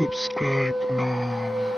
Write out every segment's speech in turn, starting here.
Subscribe now.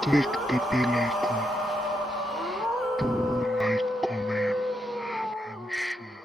Click the bell icon. Do like, comment, and share.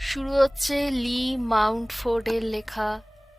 শুরু হচ্ছে লি মাউন্টফোর্ডের লেখা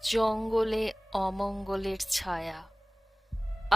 জঙ্গলে অমঙ্গলের ছায়া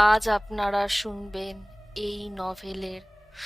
আজ আপনারা শুনবেন এই নভেলের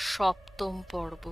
সপ্তম পর্ব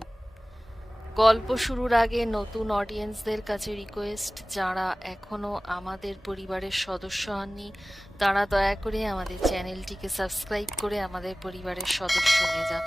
গল্প শুরুর আগে নতুন অডিয়েন্সদের কাছে রিকোয়েস্ট যারা এখনও আমাদের পরিবারের সদস্য হননি, তারা দয়া করে আমাদের চ্যানেলটিকে সাবস্ক্রাইব করে আমাদের পরিবারের সদস্য হয়ে যান।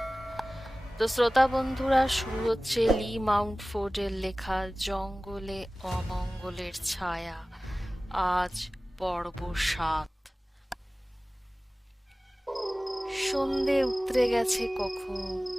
তো শ্রোতা বন্ধুরা, শুরু হচ্ছে লি মাউন্টফোর্ডের লেখা জঙ্গলে অমঙ্গলের ছায়া। আজ পর্ব সাত। সন্ধে উতরে গেছে কখন?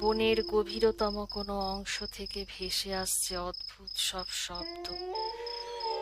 বনের গভীরতম কোনো অংশ থেকে ভেসে আসছে অদ্ভুত সব শব্দ।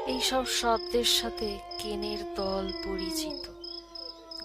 এই সব শব্দের সাথে কেনের দল পরিচিত।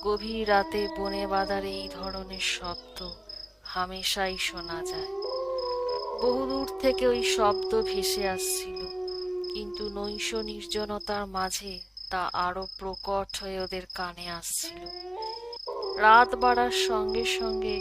গভীর রাতে বনে বাদার এই ধরনের শব্দ হামেশাই শোনা যায়। বহুদূর থেকে ওই শব্দ ভেসে আসছিল, কিন্তু নৈশ নির্জনতার মাঝে তা আরও প্রকট হয়ে ওদের কানে আসছিল। রাত বাড়ার সঙ্গে সঙ্গে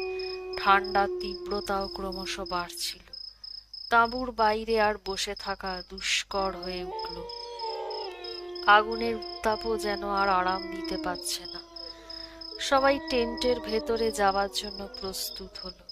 ঠান্ডার তীব্রতাও ক্রমশ বাড়ছিল। তাঁবুর বাইরে আর বসে থাকা দুষ্কর হয়ে উঠল। আগুনের উত্তাপও যেন আর আরাম দিতে পারছে না। সবাই টেন্টের ভেতরে যাওয়ার জন্য প্রস্তুত হলো।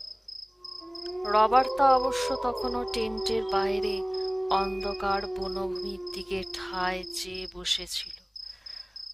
রবার্তা অবশ্য তখনও টেন্টের বাইরে অন্ধকার বনভূমির দিকে ঠায় চেয়ে বসেছিল।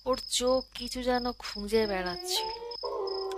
ওর চোখ কিছু যেন খুঁজে বেড়াচ্ছিল।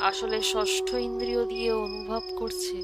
আসলে ষষ্ঠ ইন্দ্রিয় দিয়ে অনুভব করছে।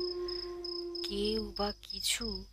কেউ বা কিছু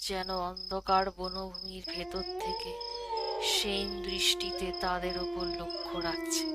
যেন অন্ধকার বনভূমির ভেতর থেকে সেই দৃষ্টিতে তাদের ওপর লক্ষ্য রাখছে।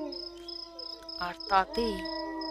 আর তাতেই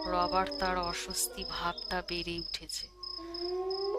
রবার তার অস্বস্তি ভাবটা বেড়ে উঠেছে।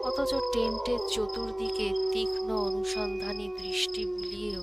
অথচ টেন্টের চতুর্দিকে তীক্ষ্ণ অনুসন্ধানী দৃষ্টি বুলিয়েও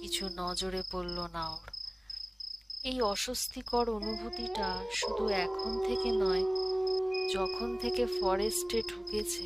কিছু নজরে পড়ল না ওর। এই অস্বস্তিকর অনুভূতিটা শুধু এখন থেকে নয়, যখন থেকে ফরেস্টে ঢুকেছে,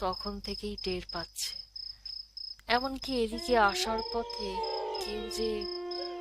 তখন থেকেই টের পাচ্ছে। এমনকি এদিকে আসার পথে কেউ যে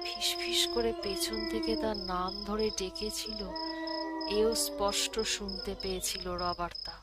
ফিসফিস করে পেছন থেকে তার নাম ধরে ডেকেছিল, এও স্পষ্ট শুনতে পেয়েছিল রবার্তা।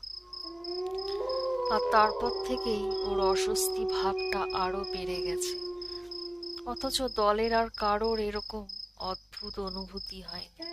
আর তারপর থেকেই ওর অস্বস্তি ভাবটা আরও বেড়ে গেছে। অথচ দলের আর কারোর এরকম অদ্ভুত অনুভূতি হয়নি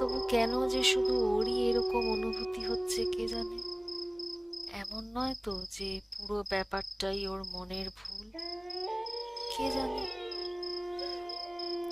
তবু কেন যে শুধু ওরই এরকম অনুভূতি হচ্ছে কে জানে? এমন নয় তো যে পুরো ব্যাপারটাই ওর মনের ভুল? কে জানে?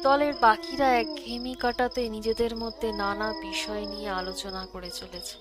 দলের বাকিরা এক ঘেমি কাটাতে নিজেদের মধ্যে নানা বিষয় নিয়ে আলোচনা করে চলেছে।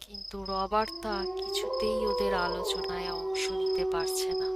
কিন্তু রবার্ট তা কিছুতেই ওদের আলোচনায় অংশ নিতে পারছে না।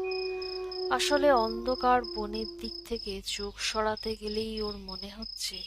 আসলে অন্ধকার বনের দিক থেকে চোখ সরাতে গেলেই ওর মনে হচ্ছে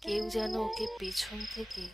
কেউ যেন ওকে পেছন থেকে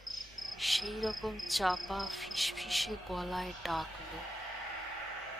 সেই রকম চাপা, ফিসফিসে গলায় ডাকলো।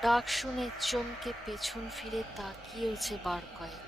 ডাক শুনে চমকে পেছন ফিরে তাকিয়েছে বার কয়েক।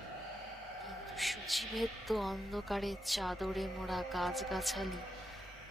কিন্তু সূচিভেদ্য অন্ধকারে চাদরে মোড়া গাছগাছালি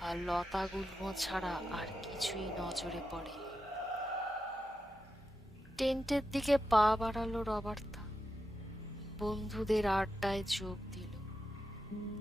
আর লতাগুল্ম ছাড়া আর কিছুই নজরে পড়ে। টেন্টের দিকে পা বাড়ালো রবার্তা। বন্ধুদের আড্ডায় যোগ দিল।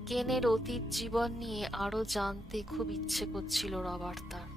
কেনের অতীত জীবন নিয়ে আরও জানতে খুব ইচ্ছে করছিল রবার্তার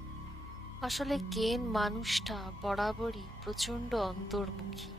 আসলে কেন মানুষটা বরাবরই প্রচণ্ড অন্তর্মুখী।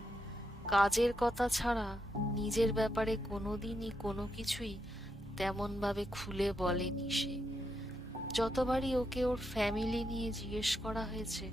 কাজের কথা ছাড়া নিজের ব্যাপারে কোনোদিনই কোনো কিছুই তেমনভাবে খুলে বলেনি সে। যতবারই ওকে ওর ফ্যামিলি নিয়ে জিজ্ঞেস করা হয়েছে,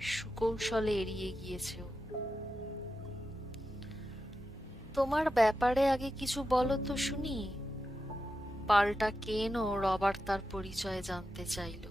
সুকৌশলে এড়িয়ে গিয়েছে তোমার ব্যাপারে আগে কিছু বলো তো শুনি। পাল্টা কেন ও রবার্ট তার পরিচয় জানতে চাইল?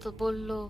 তো বলল,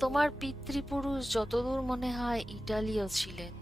তোমার পিতৃপুরুষ যতদূর মনে হয় ইটালীয় ছিলেন।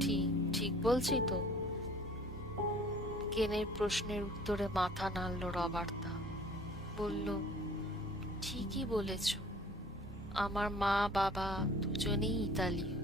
ঠিক ঠিক বলছি তো। কেনের প্রশ্নের উত্তরে মাথা নাড়ল রবার্তা বলল, ঠিকই বলেছ। আমার মা, বাবা দুজনেই ইতালীয়।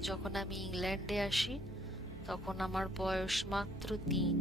যখন আমি ইংল্যান্ডে আসি তখন আমার বয়স মাত্র তিন।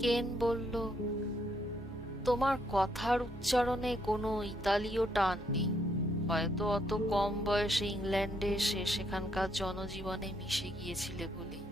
কেন বলল, তোমার কথার উচ্চারণে কোনো ইতালীয় টান নেই। হয়তো অত কম বয়সে ইংল্যান্ডে এসে সেখানকার জনজীবনে মিশে গিয়েছিলে বলেই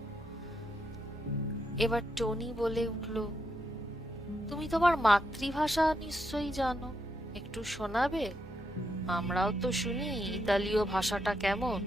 এবার টনি বলে উঠল, তুমি তোমার মাতৃভাষা নিশ্চয়ই জানো। একটু শোনাবে? আমরাও তো শুনি ইতালীয় ভাষাটা কেমন?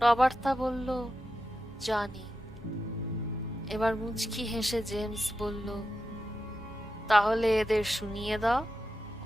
রবার্তা বলল, জানি। এবার মুচকি হেসে জেমস বলল, তাহলে এদের শুনিয়ে দাও,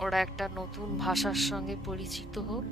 ওরা একটা নতুন ভাষার সঙ্গে পরিচিত হোক।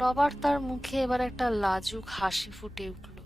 রবার্ট তার মুখে এবার একটা লাজুক হাসি ফুটে উঠল।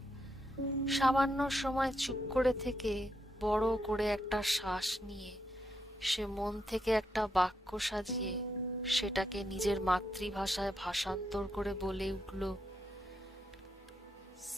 সামান্য সময় চুপ করে থেকে বড় করে একটা শ্বাস নিয়ে সে মন থেকে একটা বাক্য সাজিয়ে সেটাকে নিজের মাতৃভাষায় ভাষান্তর করে বলে উঠল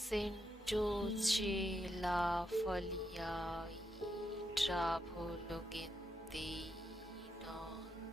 সেন্টো চে লা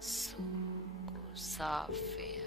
suco safer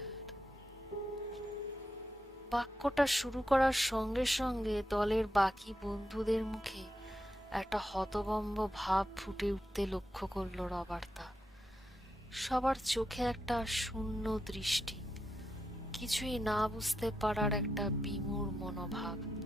বাক্যটা শুরু করার সঙ্গে সঙ্গে দলের বাকি বন্ধুদের মুখে একটা হতবম্ব ভাব ফুটে উঠতে লক্ষ্য করল রবার্তা। সবার চোখে একটা শূন্য দৃষ্টি, কিছুই না বুঝতে পারার একটা বিমূঢ় মনোভাব।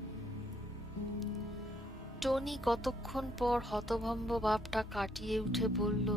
টনি কতক্ষণ পর হতভম্ব ভাবটা কাটিয়ে উঠে বলল,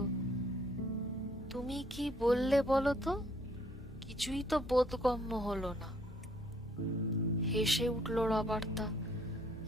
তুমি কি বললে বলো তো? কিছুই তো বোধগম্য হলো না। হেসে উঠল রবার্তা,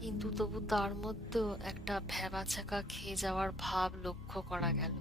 কিন্তু তবু তার মধ্যেও একটা ভ্যাবাছাকা খেয়ে যাওয়ার ভাব লক্ষ্য করা গেল।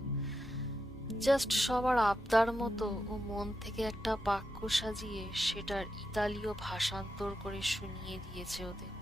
জাস্ট সবার আবদার মতো ও মন থেকে একটা বাক্য সাজিয়ে সেটার ইতালীয় ভাষান্তর করে শুনিয়ে দিয়েছে ওদের।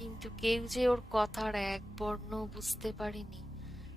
কিন্তু কেউ যে ওর কথার এক বর্ণ বুঝতে পারেনি,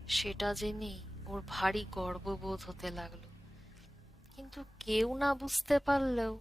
সেটা জেনেই ওর ভারী গর্ববোধ হতে লাগল। কিন্তু কেউ না বুঝতে পারলেও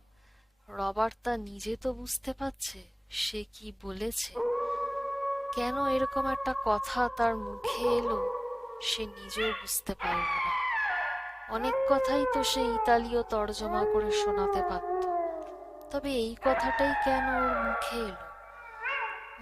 রবার্ট তা নিজে তো বুঝতে পারছে, সে কি বলেছে? কেন এরকম একটা কথা তার মুখে এলো, সে নিজেও বুঝতে পারল না। অনেক কথাই তো সে ইতালীয় তর্জমা করে শোনাতে পারত। তবে এই কথাটাই কেন ওর মুখে এলো?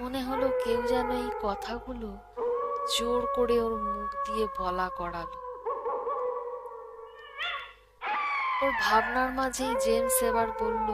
মনে হলো কেউ যেন এই কথাগুলো জোর করে ওর মুখ দিয়ে বলা করালো। ওর ভাবনার মাঝেই জেমস এবার বলল,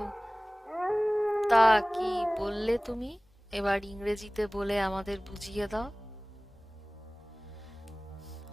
তা কি বললে তুমি? এবার ইংরেজিতে বলে আমাদের বুঝিয়ে দাও।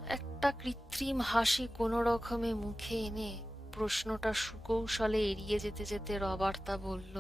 একটা কৃত্রিম হাসি কোনো রকমে মুখে এনে প্রশ্নটা সুকৌশলে এড়িয়ে যেতে যেতে রবার্তা বলল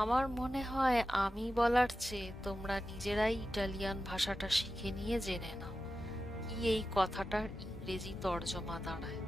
আমার মনে হয় আমি বলার চেয়ে তোমরা নিজেরাই ইটালিয়ান ভাষাটা শিখে নিয়ে জেনে নাও। কি এই কথাটার ইংরেজি তর্জমা দাঁড়ায়?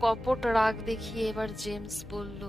কপট রাগ দেখিয়ে এবার জেমস বলল,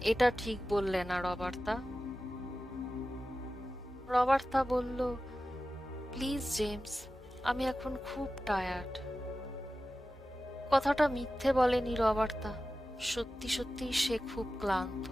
এটা ঠিক বললে না, রবার্তা। রবার্তা বলল, প্লিজ জেমস, আমি এখন খুব টায়ার্ড। কথাটা মিথ্যে বলেনি রবার্তা। সত্যি সত্যি সে খুব ক্লান্ত।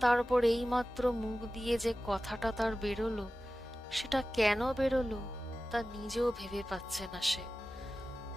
তারপর এইমাত্র মুখ দিয়ে যে কথাটা তার বেরোলো, সেটা কেন বেরোলো তা নিজেও ভেবে পাচ্ছে না সে।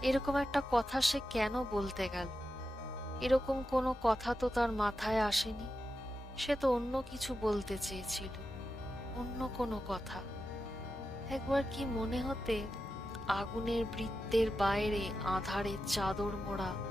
এরকম একটা কথা সে কেন বলতে গেল? এরকম কোনো কথা তো তার মাথায় আসেনি। সে তো অন্য কিছু বলতে চেয়েছিল, অন্য কোনো কথা। একবার কি মনে হতে আগুনের বৃত্তের বাইরে আধারে চাদর মোড়া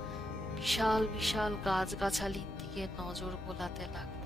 বিশাল বিশাল গাছগাছালির দিকে নজর বোলাতে লাগল।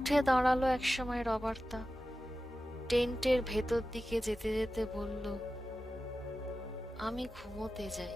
উঠে দাঁড়াল একসময় রবার্তা। টেন্টের ভেতর দিকে যেতে যেতে বলল, আমি ঘুমোতে যাই।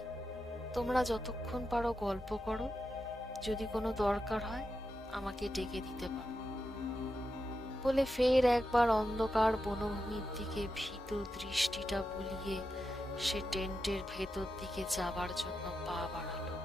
তোমরা যতক্ষণ পারো গল্প করো। যদি কোনো দরকার হয়, আমাকে ডেকে দিতে পারো। বলে ফের একবার অন্ধকার বনভূমির দিকে ভীত দৃষ্টিটা বুলিয়ে সে টেন্টের ভেতর দিকে যাবার জন্য পা বাড়ালো।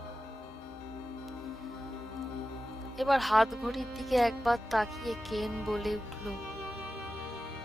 এবার হাত ঘড়ির দিকে একবার তাকিয়ে কেন বলে উঠল,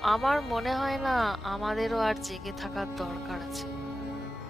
আমার মনে হয় না আমাদেরও আর জেগে থাকার দরকার আছে।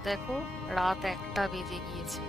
দেখো, রাত একটা বেজে গিয়েছে।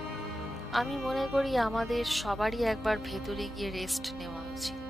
আমি মনে করি আমাদের সবারই একবার ভেতরে গিয়ে রেস্ট নেওয়া উচিত।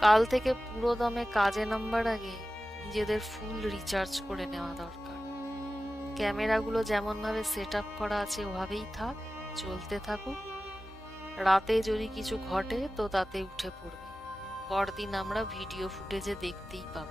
কাল থেকে পুরো দমে কাজে নাম্বার আগে নিজেদের ফুল রিচার্জ করে নেওয়া দরকার। ক্যামেরাগুলো যেমনভাবে সেট আপ করা আছে ওভাবেই থাক, চলতে থাকুক। রাতে যদি কিছু ঘটে, তো তাতে উঠে পড়বে। পরদিন আমরা ভিডিও ফুটেজে দেখতেই পাব।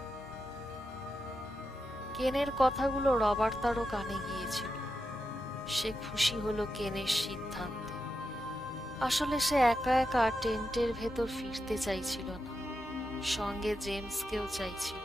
কেনের কথাগুলো রবার্ট তারও কানে গিয়েছিল। সে খুশি হলো কেনের সিদ্ধান্তে। আসলে সে একা একা টেন্টের ভেতর ফিরতে চাইছিল না। সঙ্গে জেমসকেও চাইছিল।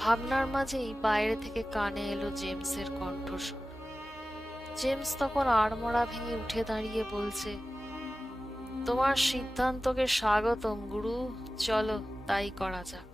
ভাবনার মাঝেই বাইরে থেকে কানে এলো জেমসের কণ্ঠস্বর। জেমস তখন আড়মোড়া ভেঙে উঠে দাঁড়িয়ে বলছে, তোমার সিদ্ধান্তকে স্বাগতম, গুরু। চলো, তাই করা যাক।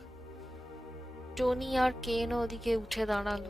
টনি আর কেন ওদিকে উঠে দাঁড়াল?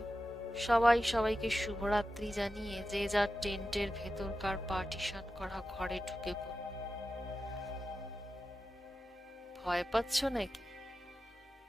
সবাই সবাইকে শুভরাত্রি জানিয়ে যে যার টেন্টের ভেতরকার পার্টিশন করা ঘরে ঢুকে পড়ল। ভয় পাচ্ছ নাকি?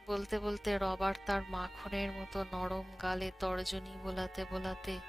বলতে বলতে রবার তার মাখনের মতো নরম গালে তর্জনী বোলাতে বোলাতে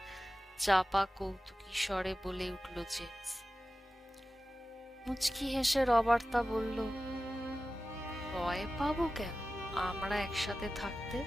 চাপা কৌতুকী স্বরে বলে উঠল জেমস। মুচকি হেসে রবার্ট তা বলল, ভয় পাবো কেন? আমরা একসাথে থাকতে?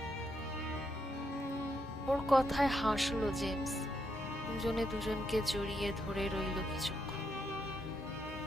ওর কথায় হাসলো জেমস। দুজনে দুজনকে জড়িয়ে ধরে রইল কিছুক্ষণ।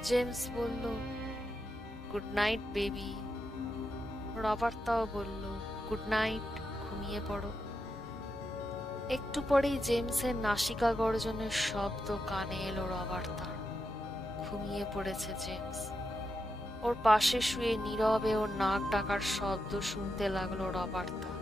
জেমস বলল, গুড নাইট, বেবি। রবার্ট তাও বলল, গুড নাইট, ঘুমিয়ে পড়ো। একটু পরেই জেমসের নাসিকা গর্জনের শব্দ কানে এলো রবার্ট তার ঘুমিয়ে পড়েছে জেমস। ওর পাশে শুয়ে নীরবে ওর নাক ডাকার শব্দ শুনতে লাগল রবার্ট তার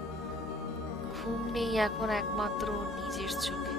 ঘুম নেই এখন একমাত্র ওর নিজের চোখে।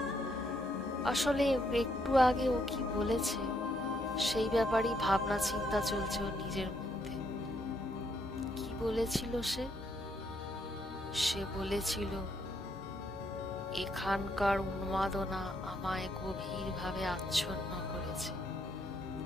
আসলে একটু আগে ও কি বলেছে, সেই ব্যাপারেই ভাবনা চিন্তা চলছে ওর নিজের বলেছিল সে? সে বলেছিল, এখানকার উন্মাদনা আমায় গভীরভাবে আচ্ছন্ন করেছে।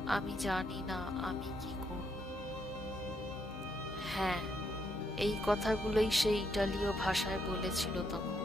আমি জানি না আমি কি করব। হ্যাঁ এই কথাগুলোই সে ইটালীয় ভাষায় বলেছিল তখন।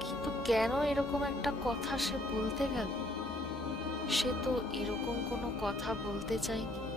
কিন্তু কেন এরকম একটা কথা সে বলতে গেল? সে তো এরকম কোনো কথা বলতে চায়নি।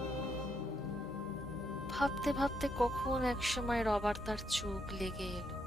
ভাবতে ভাবতে কখন এক সময় রবার তার চোখ লেগে এলো।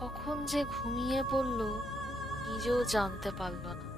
কখন যে ঘুমিয়ে পড়ল, নিজেও জানতে পারল না।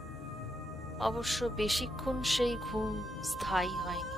অবশ্য বেশিক্ষণ সেই ঘুম স্থায়ী হয়নি।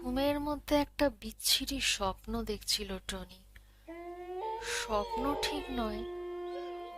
ঘুমের মধ্যে একটা বিচ্ছিরি স্বপ্ন দেখছিল টনি। স্বপ্ন ঠিক নয়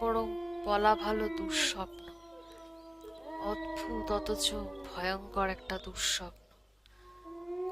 বরং বলা ভালো দুঃস্বপ্ন। অদ্ভুত অথচ ভয়ঙ্কর একটা দুঃস্বপ্ন।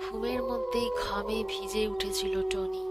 ঘুমের মধ্যেই ঘামে ভিজে উঠেছিল টনি।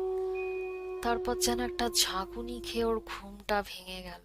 তারপর যেন একটা ঝাঁকুনি খেয়ে ওর ঘুমটা ভেঙে গেল।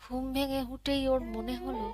ঘুম ভেঙে উঠেই ওর মনে হলো,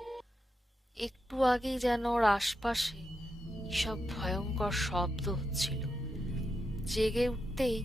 একটু আগেই যেন ওর আশপাশে সব ভয়ঙ্কর শব্দ হচ্ছিল। জেগে উঠতেই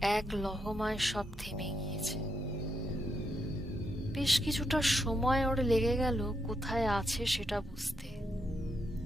এক লহমায় সব থেমে গিয়েছে। বেশ কিছুটা সময় ওর লেগে গেল, কোথায় আছে সেটা বুঝতে।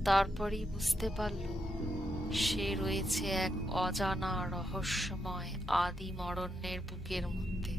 তারপরেই বুঝতে পারল, সে রয়েছে এক অজানা রহস্যময় আদি মরণ্যের বুকের মধ্যে।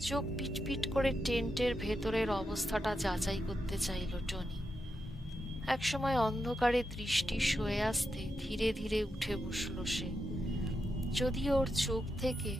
চোখ পিটপিট করে টেন্টের ভেতরের অবস্থাটা যাচাই করতে চাইল টনি। একসময় অন্ধকারে দৃষ্টি সয়ে আসতে ধীরে ধীরে উঠে বসল সে। যদিও ওর চোখ থেকে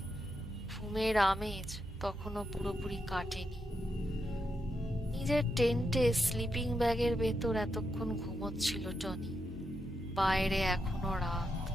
ঘুমের আমেজ তখনও পুরোপুরি কাটেনি। নিজের টেন্টে স্লিপিং ব্যাগের ভেতর এতক্ষণ ঘুমোচ্ছিল টনি। বাইরে এখনও রাত।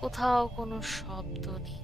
কোথাও কোনো শব্দ নেই।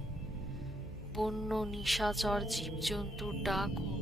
বন্য, নিশাচর জীবজন্তুর ডাকও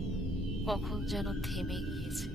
কখন যেন থেমে গিয়েছে।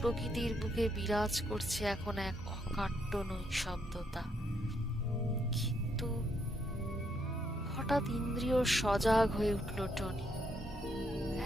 প্রকৃতির বুকে বিরাজ করছে এখন এক অকাট্য নৈশব্দতা। হঠাৎ ইন্দ্রিয় সজাগ হয়ে উঠল টনি।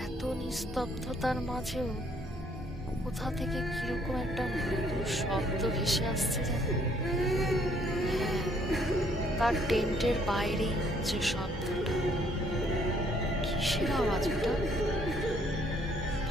এত নিস্তব্ধতার মাঝেও কোথা থেকে কীরকম একটা মৃদু শব্দ ভেসে আসছে যেন? তার টেন্টের বাইরেই হচ্ছে শব্দটা। কিসের আওয়াজ ওটা?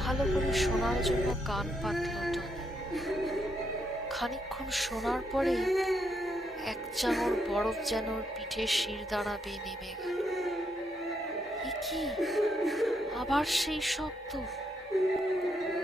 ভালো করে শোনার জন্য কান পাতল টনি। খানিকক্ষণ শোনার পরে এক চাঙড় বরফ যেন পিঠের শির দাঁড়াবে নেমে গেল। কি? আবার সেই শব্দ?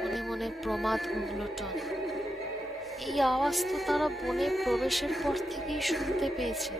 মনে মনে প্রমাদ উঠল টন। এই আওয়াজ তো তারা বনে প্রবেশের পর থেকেই শুনতে পেয়েছে।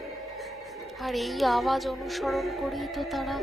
আর এই আওয়াজ অনুসরণ করেই তো তারা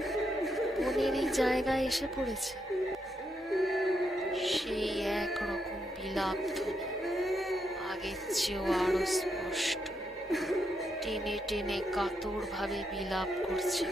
বনের এই জায়গায় এসে পড়েছে। সেই এক রকম বিলাপ ধ্বনি, আগের চেয়েও আরও স্পষ্ট। টেনে টেনে কাতরভাবে বিলাপ করছে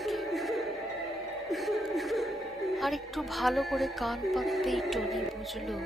আর একটু ভালো করে কান পাততেই টনি বুঝলো,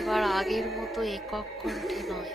এবার আগের মতো একক কণ্ঠে নয়,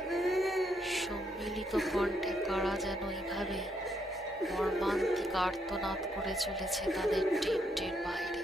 সম্মিলিত কণ্ঠে কারা যেন এইভাবে মর্মান্তিক আর্তনাদ করে চলেছে তাদের টেন্টের বাইরে।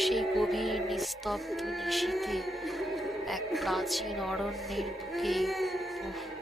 সেই গভীর নিস্তব্ধ নিশীতে এক প্রাচীন অরণ্যের বুকে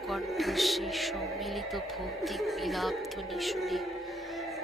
সেই সম্মিলিত ভৌতিক বিলাপ ধ্বনি শুনে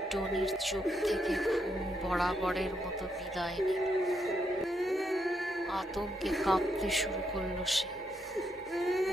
টনির চোখ থেকে ঘুম বরাবরের মতো বিদায় নিল। আতঙ্কে কাঁপতে শুরু করল সে।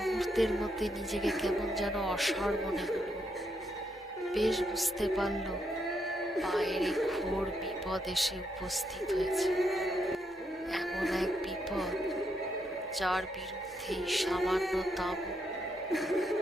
মুহূর্তের মধ্যে নিজেকে কেমন যেন অসার মনে হলো। বেশ বুঝতে পারল বাইরে ঘোর বিপদ এসে উপস্থিত হয়েছে। এমন এক বিপদ, যার বিরুদ্ধে সামান্য তাবু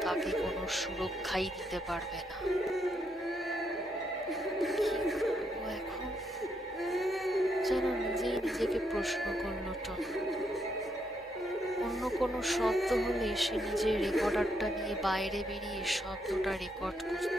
তাকে কোনো সুরক্ষাই দিতে পারবে না। এখন যেন নিজেই নিজেকে প্রশ্ন করল টন। অন্য কোনো শব্দ হলে সে নিজের রেকর্ডারটা নিয়ে বাইরে বেরিয়ে শব্দটা রেকর্ড করত।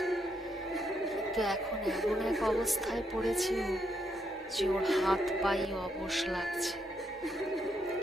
কিন্তু এখন এমন এক অবস্থায় পড়েছে ও যে ওর হাত পাই অবশ লাগছে।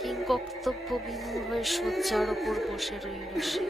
কিংকর্তব্য বিমূর হয়ে শয্যার ওপর বসে রইল সে।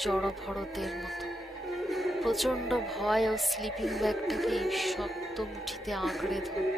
জড়ভরতের মতো। প্রচণ্ড ভয় ও স্লিপিং ব্যাগটাকে শক্ত মুঠিতে আঁকড়ে ধরল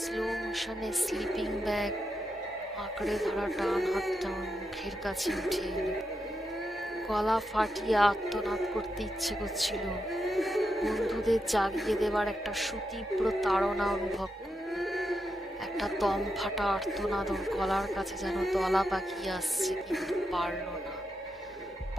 স্লো মোশনে স্লিপিং ব্যাগ আঁকড়ে ধরা ডান হাতটা মুখের কাছে উঠে এলো। গলা ফাটিয়ে আত্মনাদ করতে ইচ্ছে করছিল। বন্ধুদের জাগিয়ে দেবার একটা সুতীব্র তাড়না অনুভব একটা দম ফাটা আর্তনাদ ওর গলার কাছে যেন দলা পাকিয়ে আসছে কিন্তু পারল না।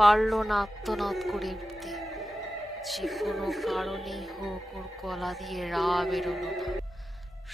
পারল না আত্মনাদ করে উঠতে যে কোনো কারণেই হোক ওর গলা দিয়ে রা বেরোলো না।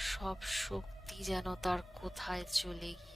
সব শক্তি যেন তার কোথায় চলে গিয়েছে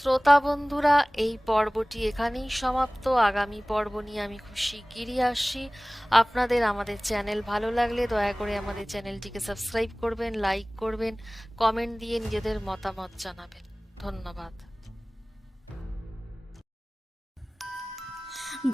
শ্রোতা বন্ধুরা, এই পর্বটি এখানেই সমাপ্ত। আগামী পর্ব নিয়ে আমি খুব শিগগিরই আসছি। আপনাদের আমাদের চ্যানেল ভালো লাগলে দয়া করে আমাদের চ্যানেলটিকে সাবস্ক্রাইব করবেন, লাইক করবেন, কমেন্ট দিয়ে নিজেদের মতামত জানাবেন। ধন্যবাদ।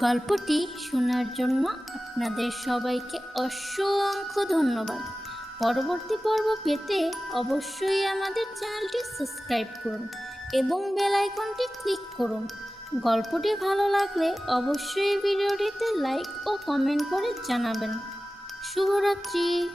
গল্পটি শোনার জন্য আপনাদের সবাইকে অসংখ্য ধন্যবাদ। পরবর্তী পর্ব পেতে অবশ্যই আমাদের চ্যানেলটি সাবস্ক্রাইব করুন। এবং বেল আইকনটি ক্লিক করুন। গল্পটি ভালো লাগলে অবশ্যই ভিডিওটিতে লাইক ও কমেন্ট করে জানাবেন। শুভরাত্রি।